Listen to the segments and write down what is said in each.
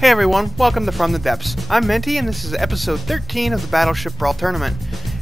Hey everyone, welcome to From the Depths. I'm Menti, and this is episode 13 of the Battleship Brawl Tournament.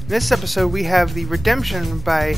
In this episode, we have the Redemption by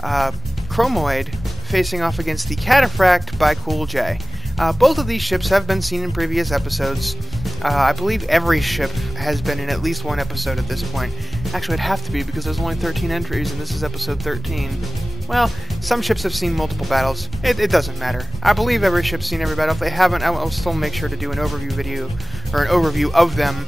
uh, Chromoid facing off against the Cataphract by Cool J. Uh, both of these ships have been seen in previous episodes. Uh, I believe every ship has been in at least one episode at this point. Actually, it'd have to be because there's only 13 entries, and this is episode 13. Well, some ships have seen multiple battles. It, it, doesn't matter. I believe every ship's seen every battle. If they haven't, I'll still make sure to do an overview video, or an overview of them,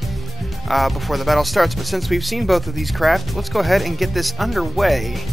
uh, before the battle starts. But since we've seen both of these craft, let's go ahead and get this underway.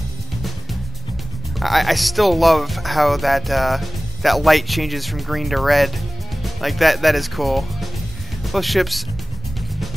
I, I still love how that, uh, that light changes from green to red. Like, that that is cool. Both ships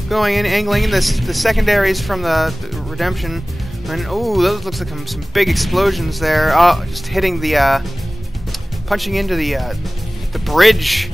going in, angling in this, the secondaries from the, the Redemption and oh, those looks like some, big explosions there. Oh, just hitting the uh, punching into the uh, the bridge.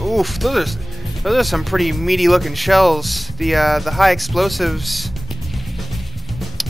Oof, those are those are some pretty meaty looking shells. The uh, the high explosives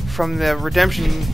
from the Redemption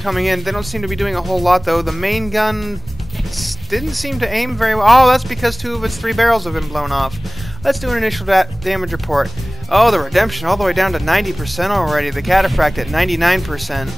coming in. They don't seem to be doing a whole lot though. The main gun didn't seem to aim very well. Oh, that's because two of its three barrels have been blown off. Let's do an initial da damage report. Oh, the Redemption all the way down to 90% already. The Cataphract at 99%.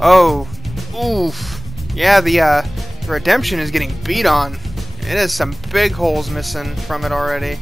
Oh, oof. Yeah, the, uh, the Redemption is getting beat on. It has some big holes missing from it already.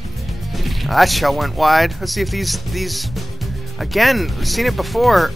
That shell went wide. Let's see if these, these, again, we've seen it before.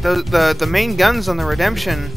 The, the, the main guns on the Redemption,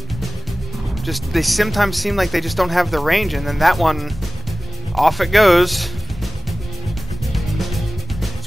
just, they sometimes seem like they just don't have the range, and then that one, off it goes.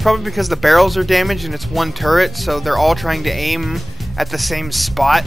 It's probably because the barrels are damaged and it's one turret, so they're all trying to aim at the same spot.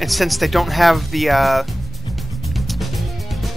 And since they don't have the uh,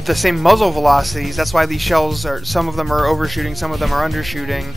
the same muzzle velocities, that's why these shells are. Some of them are overshooting, some of them are undershooting.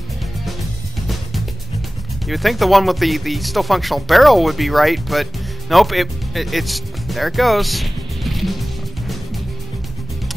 You would think the one with the the still functional barrel would be right, but nope. It, it it's there. It goes.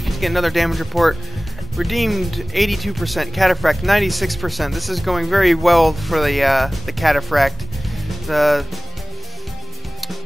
Let's get another damage report. Redeemed 82%, Cataphract 96%. This is going very well for the uh, the Cataphract. The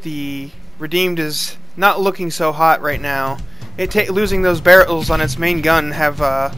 the Redeemed is not looking so hot right now. It losing those barrels on its main gun have uh,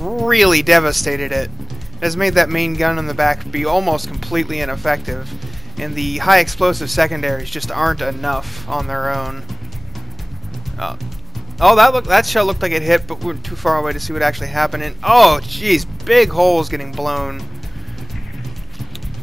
really devastated it. It has made that main gun on the back be almost completely ineffective, and the high explosive secondaries just aren't enough on their own. Uh, Oh, that look that shell looked like it hit, but we are too far away to see what actually happened. And oh, jeez, big holes getting blown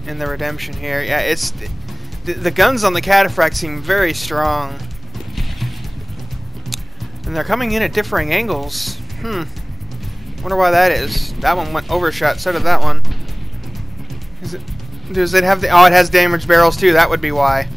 in the redemption here. Yeah, it's the, the guns on the cataphract seem very strong, and they're coming in at differing angles. Hmm. Wonder why that is. That one went overshot. So did that one. Is it? Does it have the? Oh, it has damaged barrels too. That would be why.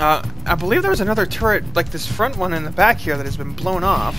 Uh, I believe there was another turret, like this front one in the back here, that has been blown off.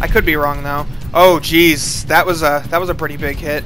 I could be wrong though. Oh, jeez, that was a that was a pretty big hit.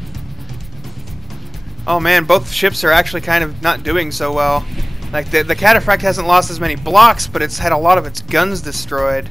Oh man, both ships are actually kind of not doing so well. Like the the Cataphract hasn't lost as many blocks, but it's had a lot of its guns destroyed.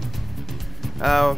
Uh,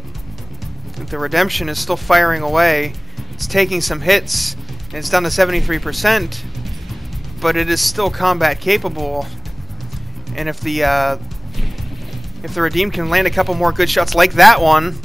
the Redemption is still firing away. It's taking some hits, and it's down to 73%, but it is still combat capable. And if the uh, if the Redeem can land a couple more good shots like that one,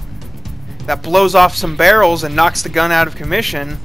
that blows off some barrels and knocks the gun out of commission,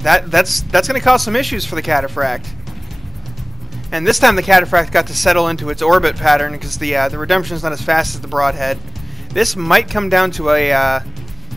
that that's that's going to cause some issues for the Cataphract. And this time the Cataphract got to settle into its orbit pattern because the uh, the Redemption is not as fast as the Broadhead. This might come down to a uh,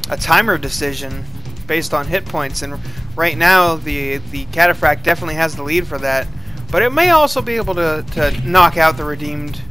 a timer decision based on hit points, and right now the the Cataphract definitely has the lead for that. But it may also be able to, to knock out the Redeemed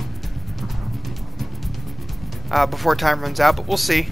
uh, before time runs out, but we'll see.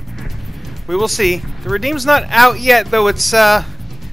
We will see. The Redeemed's not out yet, though it's uh,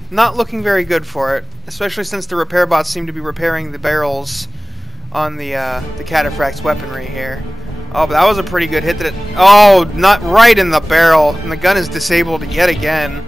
not looking very good for it, especially since the repair bots seem to be repairing the barrels on the uh, the Cataphract's weaponry here. Oh, but that was a pretty good hit. That it, oh, not right in the barrel, and the gun is disabled yet again.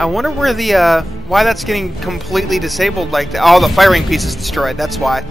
I wonder where the uh, why that's getting completely disabled like that. Oh, the firing piece is destroyed. That's why.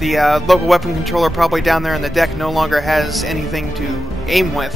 The uh, local weapon controller probably down there in the deck no longer has anything to aim with.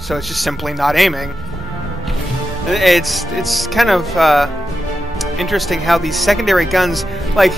So it's just simply not aiming. It's it's kind of uh, interesting how these secondary guns, like,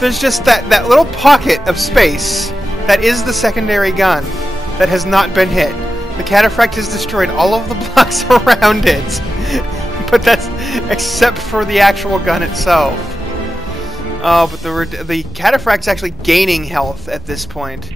there's just that, that little pocket of space that is the secondary gun that has not been hit. The cataphract has destroyed all of the blocks around it, but that's except for the actual gun itself. Oh, but the the cataphract's actually gaining health at this point.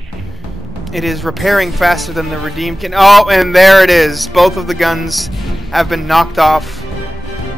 It is repairing faster than the redeem can. Oh, and there it is. Both of the guns have been knocked off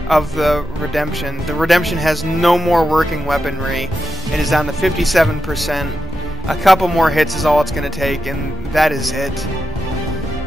of the redemption. The redemption has no more working weaponry. It is down to 57%. A couple more hits is all it's going to take, and that is it.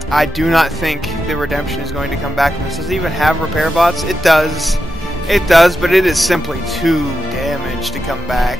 I do not think the redemption is going to come back from this. Does it even have repair bots? It does. It does, but it is simply too damaged to come back.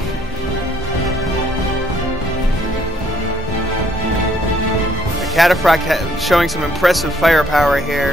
The Cataphract showing some impressive firepower here.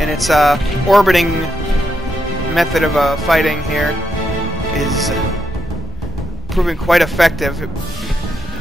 And its uh, orbiting method of uh, fighting here is proving quite effective.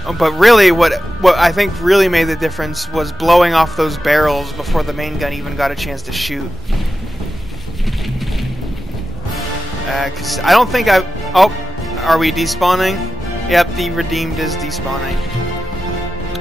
But really, what what I think really made the difference was blowing off those barrels before the main gun even got a chance to shoot. Uh, I don't think I... Oh, are we despawning? Yep, the redeemed is despawning.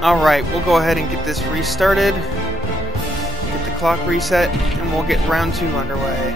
Alright, we'll go ahead and get this restarted. Get the clock reset, and we'll get round two underway.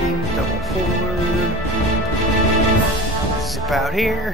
Redeemed, double forward. Zip out here.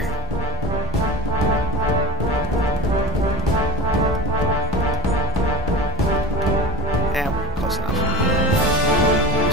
And we're close enough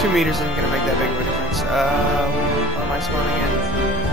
two meters isn't going to make that big of a difference. Um, what am I spawning in?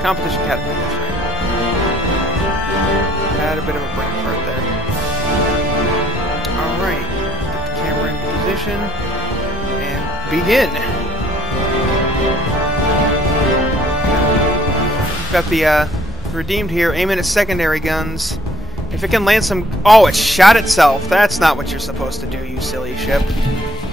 Competition catapult, that's right. Had a bit of a brain fart there. Alright, put the camera into position, and begin! Got the uh, redeemed here, aiming at secondary guns. If it can land some... Oh, it shot itself! That's not what you're supposed to do, you silly ship.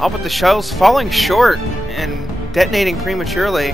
Oh, but the shuttle's falling short and detonating prematurely.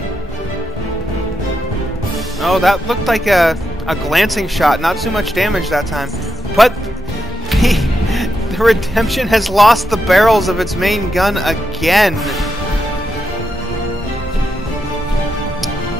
Oh, that looked like a, a glancing shot. Not too much damage that time. But the, the Redemption has lost the barrels of its main gun again.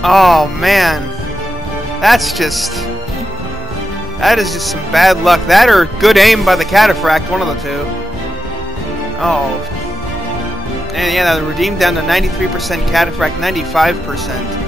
Oh, man. That's just... That is just some bad luck. That or good aim by the Cataphract, one of the two. Oh, and yeah, the redeemed down to 93%, Cataphract 95%.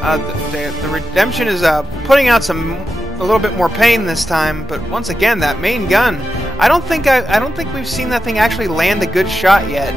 Uh, the, the, the, redemption is uh, putting out some a little bit more pain this time, but once again, that main gun, I don't think I, I don't think we've seen that thing actually land a good shot yet.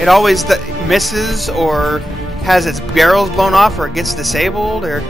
It always misses or has its barrels blown off or it gets disabled or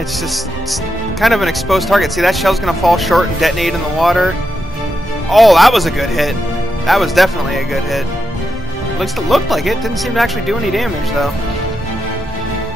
it's just it's kind of an exposed target. See, that shell's going to fall short and detonate in the water. Oh, that was a good hit. That was definitely a good hit. Looks looked like it. Didn't seem to actually do any damage though.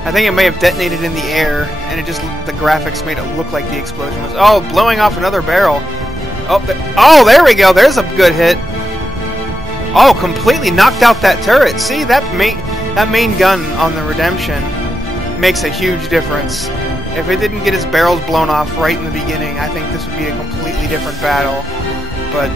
I think it may have detonated in the air, and it just the graphics made it look like the explosion was. Oh, blowing off another barrel. Oh, oh, there we go. There's a good hit. Oh, completely knocked out that turret. See that main that main gun on the Redemption makes a huge difference. If it didn't get its barrels blown off right in the beginning, I think this would be a completely different battle. But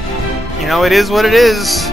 you know, it is what it is.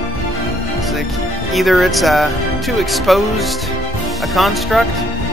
It's like either it's uh, too exposed a construct,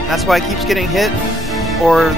that's why it keeps getting hit, or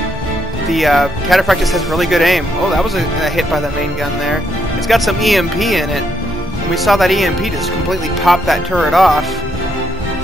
the uh, Cataphractus has really good aim. Oh, that was a, a, hit by the main gun there. It's got some EMP in it. And we saw that EMP just completely pop that turret off.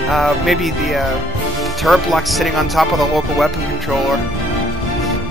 Uh, maybe the, uh, turret block sitting on top of the local weapon controller.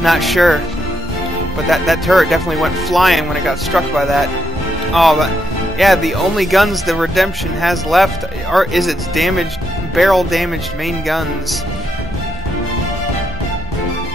Not sure. But that, that turret definitely went flying when it got struck by that. Oh, but, yeah, the only guns the Redemption has left are is its damaged, barrel-damaged main guns.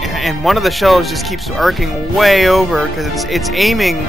And one of the shells just keeps arcing way over because it's it's aiming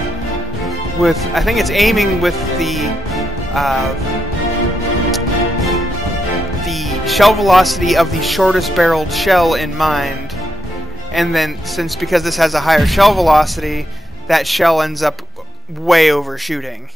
with I think it's aiming with the uh, the shell velocity of the shortest barreled shell in mind. And then since because this has a higher shell velocity, that shell ends up way overshooting.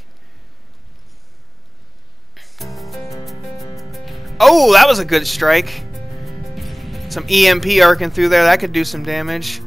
Oh, that was a good strike. Some EMP arcing through there. That could do some damage.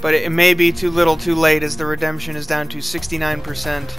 But it, may be too little too late as the redemption is down to 69%.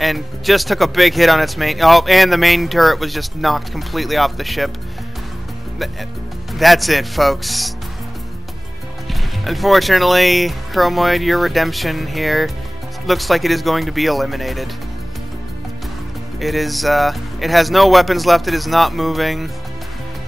And just took a big hit on its main. Oh, and the main turret was just knocked completely off the ship. That's it, folks. Unfortunately, Chromoid, your redemption here looks like it is going to be eliminated. It is, uh, it has no weapons left, it is not moving.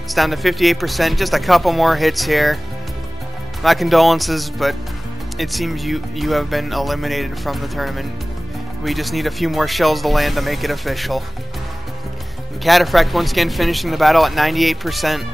It's down to 58%, just a couple more hits here. My condolences, but it seems you, you have been eliminated from the tournament. We just need a few more shells to land to make it official. And Cataphract once again finishing the battle at 98%.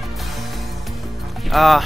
Uh,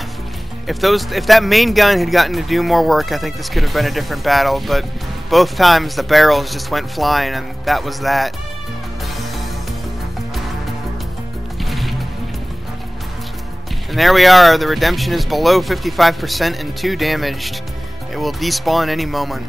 if those if that main gun had gotten to do more work, I think this could have been a different battle, but both times the barrels just went flying and that was that. And there we are, the redemption is below 55% and 2 damaged. It will despawn any moment.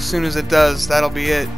As soon as it does, that'll be it.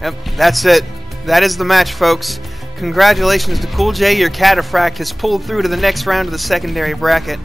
Yep, that's it. That is the match, folks. Congratulations to Cool J, your cataphract has pulled through to the next round of the secondary bracket.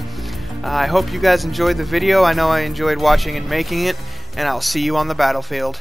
Uh, I hope you guys enjoyed the video. I know I enjoyed watching and making it, and I'll see you on the battlefield.